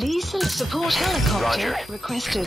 Please support helicopter Roger. requested.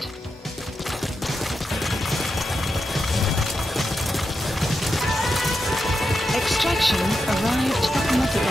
Extraction arrived at Mother